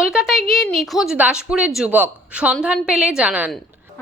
কলকাতায় গিয়ে নিখোঁজ দাসপুরের যুবক। সন্ধান পেলে জানান।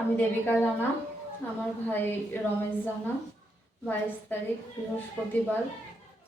আমি দেবিকা জানা আমার ভাই রমেশ জানা বাইশ তারিখ বৃহস্পতিবার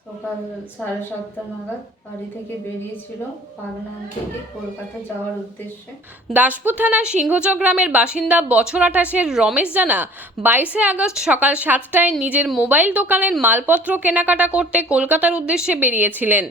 সকাল সাড়ে সাতটা নাগাদ বাড়ি থেকে বেরিয়েছিল পাগনান থেকে কলকাতা যাওয়ার উদ্দেশ্যে। দাসপুর থানার সিংহচক গ্রামের বাসিন্দা বছর আঠাশের রমেশ জানা বাইশে আগস্ট সকাল সাতটায় নিজের মোবাইল দোকানের মালপত্র কেনাকাটা করতে কলকাতার উদ্দেশ্যে বেরিয়েছিলেন।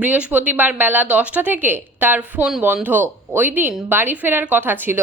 বৃহস্পতিবার বেলা দশটা থেকে তার ফোন বন্ধ। ওই দিন বাড়ি ফেরার কথা ছিল।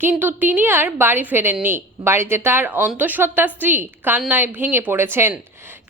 কিন্তু তিনি আর বাড়ি ফেরেননি। বাড়িতে তার অন্তঃসত্ত্বা স্ত্রী কান্নায় ভেঙে পড়েছেন।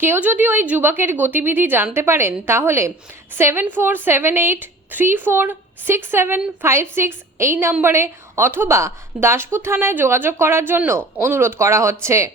কেউ যদি ওই যুবকের গতিবিধি জানতে পারেন, তাহলে seven four seven eight three four six seven five six এই নম্বরে অথবা দাসপুর থানায় যোগাযোগ করার জন্য অনুরোধ করা হচ্ছে।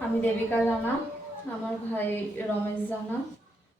আমি দেবিকা জানা। আমার ভাই রমেশ জানা।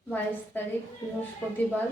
বাইশ তারিখ বৃহস্পতিবার।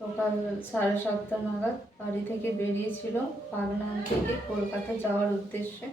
সকাল সাড়ে সাতটা নাগাদ বাড়ি থেকে বেরিয়েছিল পাগনান থেকে কলকাতা যাওয়ার উদ্দেশ্যে।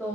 তো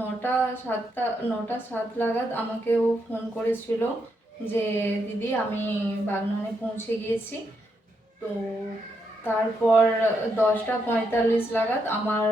নটা সাতটা, নটা সাত নাগাদ আমাকে ও ফোন করেছিল যে, দিদি, আমি বাগনানে পৌঁছে গিয়েছি। তো তারপর দশটা পঁয়তাল্লিশ নাগাদ আমার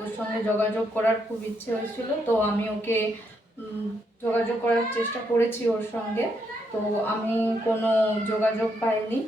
ওর সঙ্গে যোগাযোগ করার খুব ইচ্ছে হয়েছিল। তো আমি ওকে যোগাযোগ করার চেষ্টা করেছি ওর সঙ্গে। তো আমি কোনো যোগাযোগ পাইনি।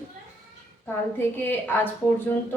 কাল থেকে আজ পর্যন্ত,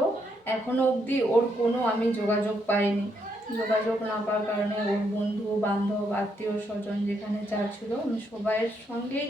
এখনও অবধি ওর কোনো আমি যোগাযোগ পাইনি। যোগাযোগ না পাওয়ার কারণে ওর বন্ধু, বান্ধব, আত্মীয় স্বজন যেখানে যা ছিল আমি সবাইয়ের সঙ্গেই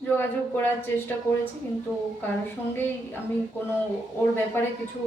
যোগাযোগ করার চেষ্টা করেছি, কিন্তু কারোর সঙ্গেই আমি কোনো, ওর ব্যাপারে কিছু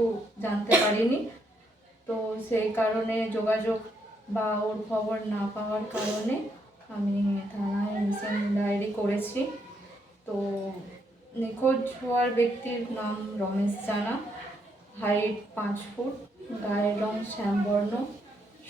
জানতে পারিনি। তো সেই কারণে যোগাযোগ বা ওর খবর না পাওয়ার কারণে আমি থানায় মিসিং ডায়েরি করেছি। তো নিখোঁজ হওয়ার ব্যক্তির নাম রমেশ জানা, হাইট পাঁচ ফুট, গায়ের রং শ্যামবর্ণ,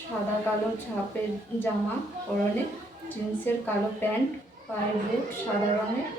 সাদা কালো ছাপের জামা পরনে, জিন্সের কালো প্যান্ট পায়ের বুট সাদা রঙের।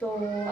তো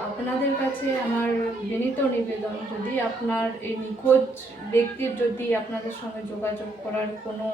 আপনাদের কাছে আমার বিনীত নিবেদন, যদি আপনার এই নিখোঁজ ব্যক্তির যদি আপনাদের সঙ্গে যোগাযোগ করার কোনো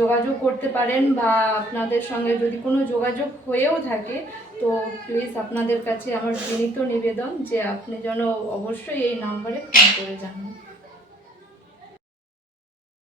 যোগাযোগ করতে পারেন বা আপনাদের সঙ্গে যদি কোনো যোগাযোগ হয়েও থাকে, তো প্লিজ আপনাদের কাছে আমার বিনীত নিবেদন যে আপনি যেন অবশ্যই এই নাম্বারে ফোন করে জানান।